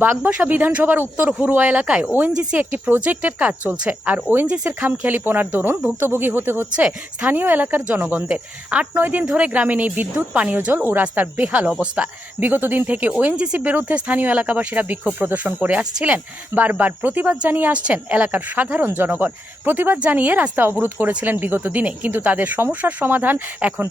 বাগবাসা বিধানসভার উত্তর হুরুয়া এলাকায় ওএনজিসি একটি প্রজেক্টের কাজ চলছে, আর ওএনজিসির খামখেয়ালিপনার দরুন ভুক্তভোগী হতে হচ্ছে স্থানীয় এলাকার জনগণদের। আট নয় দিন ধরে গ্রামে নেই বিদ্যুৎ, পানীয় জল ও রাস্তার বেহাল অবস্থা। বিগত দিন থেকে ওএনজিসির বিরুদ্ধে স্থানীয় এলাকাবাসীরা বিক্ষোভ প্রদর্শন করে আসছিলেন। বারবার প্রতিবাদ জানিয়ে আসছেন এলাকার সাধারণ জনগণ। প্রতিবাদ জানিয়ে রাস্তা অবরোধ করেছিলেন বিগত দিনে, কিন্তু তাদের সমস্যার সমাধান এখন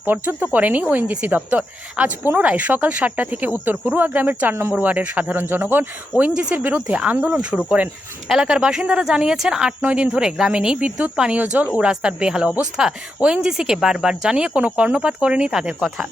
পর্যন্ত করেনি ওএনজিসি দপ্তর। আজ পুনরায় সকাল সাতটা থেকে উত্তর হুরুয়া গ্রামের চার নম্বর ওয়ার্ডের সাধারণ জনগণ ওএনজিসির বিরুদ্ধে আন্দোলন শুরু করেন। এলাকার বাসিন্দারা জানিয়েছেন, আট নয় দিন ধরে গ্রামে নেই বিদ্যুৎ, পানীয় জল ও রাস্তার বেহাল অবস্থা। ওএনজিসিকে বারবার জানিয়ে কোনো কর্ণপাত করেনি তাদের কথা।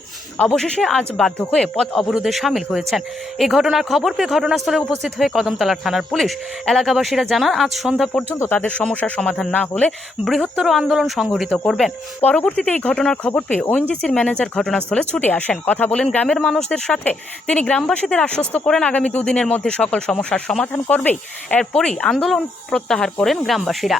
অবশেষে আজ বাধ্য হয়ে পথ অবরোধে সামিল হয়েছেন। এই ঘটনার খবর পেয়ে ঘটনাস্থলে উপস্থিত হয়ে কদমতলা থানার পুলিশ এলাকাবাসীরা জানান, আজ সন্ধ্যা পর্যন্ত তাদের সমস্যার সমাধান না হলে বৃহত্তর আন্দোলন সংঘটিত করবেন। পরবর্তীতে এই ঘটনার খবর পেয়ে ওএনজিসির ম্যানেজার ঘটনাস্থলে ছুটে আসেন। কথা বলেন গ্রামের মানুষদের সাথে। তিনি গ্রামবাসীদের আশ্বস্ত করেন, আগামী দুদিনের মধ্যে সকল সমস্যার সমাধান করবেই। এরপরই আন্দোলন প্রত্যাহার করেন গ্রামবাসীরা।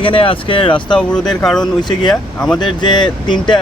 এখানে আজকে রাস্তা অবরোধের কারণ হয়েছে গিয়া আমাদের যে তিনটা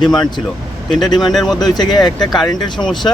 ডিমান্ড ছিল। তিনটা ডিমান্ডের মধ্যে হয়েছে গিয়ে একটা কারেন্টের সমস্যা,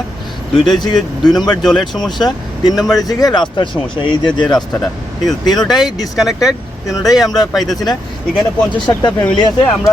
দুইটা হচ্ছে গিয়ে দুই নম্বর জলের সমস্যা, তিন নম্বর হচ্ছে গিয়ে রাস্তার সমস্যা, এই যে যে রাস্তাটা। ঠিক আছে, তিনোটাই ডিসকানেক্টেড তিনোটাই আমরা পাইতেছি না। এখানে পঞ্চাশ ষাটটা ফ্যামিলি আছে, আমরা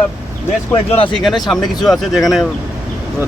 বেশ কয়েকজন আছি এখানে, সামনে কিছু আছে যেখানে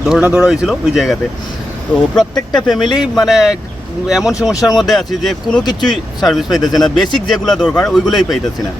ধরনা ধরা হয়েছিল ওই জায়গাতে। তো প্রত্যেকটা ফ্যামিলি মানে এমন সমস্যার মধ্যে আছি যে কোনো কিছুই সার্ভিস পাইতেছে না। বেসিক যেগুলো দরকার, ওইগুলোই পাইতেছি না।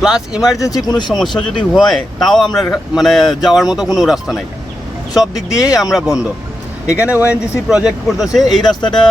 প্লাস ইমার্জেন্সি কোনো সমস্যা যদি হয়, তাও আমরা মানে যাওয়ার মতো কোনো রাস্তা নাই। সব দিক দিয়েই আমরা বন্ধ। এখানে ওএনজিসি প্রজেক্ট করতেছে, এই রাস্তাটা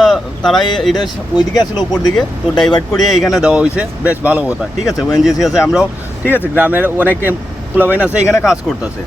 তারা এটা ওইদিকে আসলে উপর দিকে, তো ডাইভার্ট করিয়ে এখানে দেওয়া হয়েছে বেশ ভালো কথা, ঠিক আছে? ওএনজিসি আছে, আমরাও, ঠিক আছে? গ্রামের অনেক পোলাবাইন আছে, এখানে কাজ করতেছে।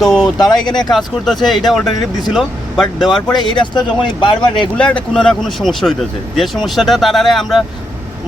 তো তারা এখানে কাজ করতেছে, এটা অল্টারনেটিভ দিছিল। বাট দেওয়ার পরে এই রাস্তা যখন এই বারবার রেগুলার কোনো না কোনো সমস্যা হইতেছে। যে সমস্যাটা তারারে আমরা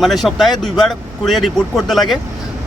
মানে সপ্তাহে দুইবার করে রিপোর্ট করতে লাগে।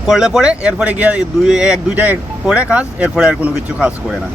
করলে পরে এরপরে গিয়ে দুই এক দুইটা করে কাজ এরপরে আর কোনো কিছু কাজ করে না।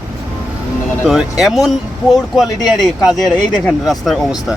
তো এমন পোর কোয়ালিটি আর এই কাজের এই দেখেন রাস্তার অবস্থা।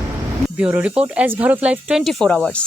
Bureau report S Bharat live twenty four hours.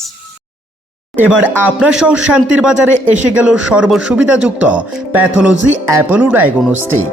এবার আপনার সহ শান্তির বাজারে এসে গেল সর্বসুবিধাযুক্ত প্যাথোলজি অ্যাপোলো ডায়াগনস্টিক।